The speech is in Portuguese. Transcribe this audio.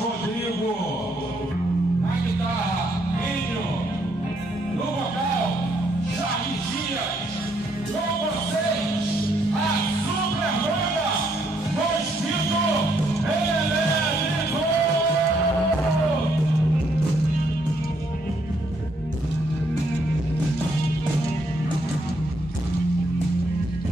Rodrigo.